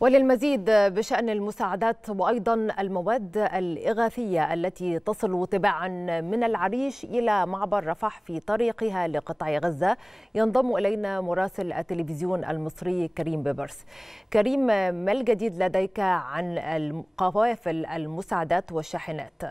وللمزيد بشأن المساعدات وأيضا المواد الإغاثية التي تصل تباعا من العريش إلى معبر رفح في طريقها لقطاع غزة ينضم إلينا مراسل التلفزيون المصري كريم بيبرس كريم ما الجديد لديك عن قوافل المساعدات والشاحنات؟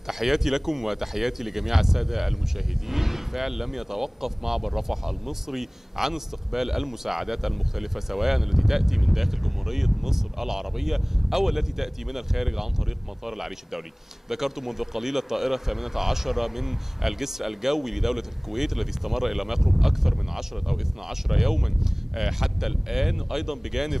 تحياتي لكم وتحياتي لجميع السادة المشاهدين. بالفعل لم يتوقف معبر رفح المصري عن استقبال المساعدات المختلفة سواء التي تأتي من داخل جمهورية مصر العربية أو التي تأتي من الخارج عن طريق مطار العريش الدولي. ذكرت منذ قليل الطائرة الثامنة عشر من الجسر الجوي لدولة الكويت الذي استمر إلى ما يقرب أكثر من 10 أو 12 يوما حتى الآن. أيضا بجانب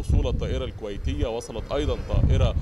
وصول الطائرة الكويتية وصلت أيضا طائرة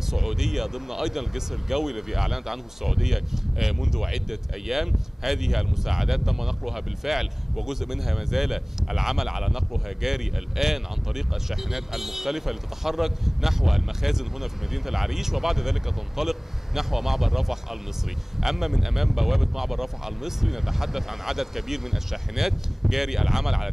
سعودية ضمن أيضا الجسر الجوي الذي أعلنت عنه السعودية منذ عدة أيام. هذه المساعدات تم نقلها بالفعل وجزء منها ما زال العمل على نقلها جاري الآن عن طريق الشاحنات المختلفة لتتحرك نحو المخازن هنا في مدينة العريش وبعد ذلك تنطلق نحو معبر رفح المصري. أما من أمام بوابة معبر رفح المصري نتحدث عن عدد كبير من الشاحنات. جاري العمل على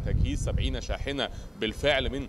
تجهيز 70 شاحنة بالفعل من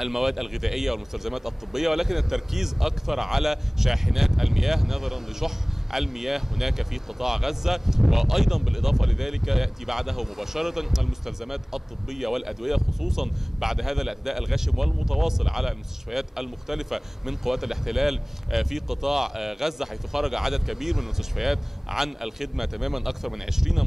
المواد الغذائية والمستلزمات الطبية ولكن التركيز أكثر على شاحنات المياه نظرا لشح المياه هناك في قطاع غزة وأيضا بالإضافة لذلك يأتي بعده مباشرة المستلزمات الطبية والأدوية خصوصا بعد هذا الاعتداء الغاشم والمتواصل على المستشفيات المختلفة من قوات الاحتلال في قطاع غزة حيث خرج عدد كبير من المستشفيات عن الخدمة تماما أكثر من 20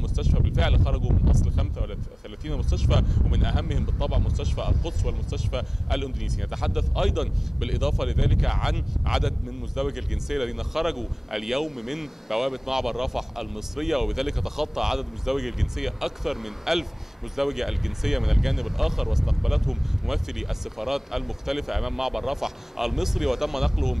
مستشفى بالفعل خرجوا من أصل 35 مستشفى ومن أهمهم بالطبع مستشفى القدس والمستشفى الإندونيسي. نتحدث أيضا بالإضافة لذلك عن عدد من مزدوج الجنسية الذين خرجوا اليوم من بوابة معبر رفح المصرية وبذلك تخطى عدد مزدوج الجنسية أكثر من ألف مزدوجة الجنسية من الجانب الآخر واستقبلتهم ممثلي السفارات المختلفة أمام معبر رفح المصري وتم نقلهم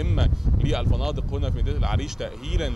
إما للفنادق هنا في مدينة العريش تأهيلا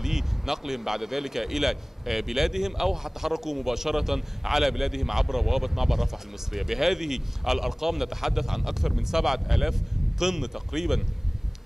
لنقلهم بعد ذلك إلى بلادهم أو تحركوا مباشرة على بلادهم عبر بوابة معبر رفح المصرية. بهذه الأرقام نتحدث عن أكثر من 7000 طن تقريبا.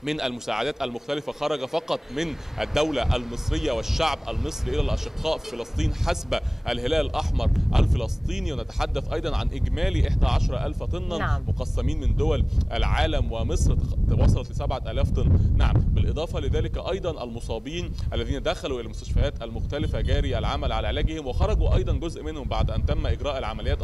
من المساعدات المختلفة خرج فقط من الدولة المصرية والشعب المصري إلى الأشقاء في فلسطين حسب الهلال الأحمر الفلسطيني. ونتحدث أيضا عن إجمالي 11 ألف طنا نعم. مقسمين من دول العالم ومصر. وصلت ل 7000 طن. نعم بالإضافة لذلك أيضا المصابين الذين دخلوا إلى المستشفيات المختلفة جاري العمل على علاجهم وخرجوا أيضا جزء منهم بعد أن تم إجراء العمليات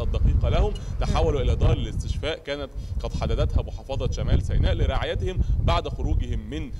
الدقيقة لهم. تحولوا إلى دار الاستشفاء كانت قد حددتها محافظة شمال سيناء لرعايتهم بعد خروج خروجهم من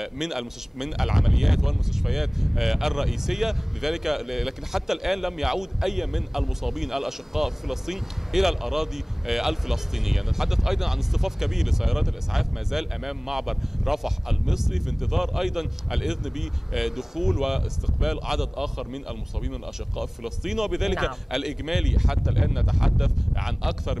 من من العمليات والمستشفيات الرئيسية. لذلك لكن حتى الآن لم يعود أي من المصابين الأشقاء في فلسطين إلى الأراضي الفلسطينية. نتحدث أيضا عن اصطفاف كبير لسيارات الإسعاف. ما زال أمام معبر رفح المصري في انتظار أيضا الإذن بدخول واستقبال عدد آخر من المصابين الأشقاء في فلسطين. وبذلك نعم. الإجمالي حتى الآن نتحدث عن أكثر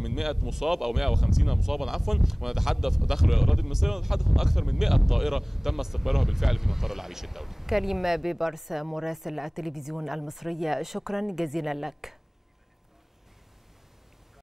من 100 مصاب أو 150 مصابا عفوا ونتحدث دخلوا الأراضي المصرية ونتحدث عن أكثر من 100 طائرة تم استقبالها بالفعل في مطار العريش الدولي. كريم بيبرس مراسل التلفزيون المصري شكرا جزيلا لك.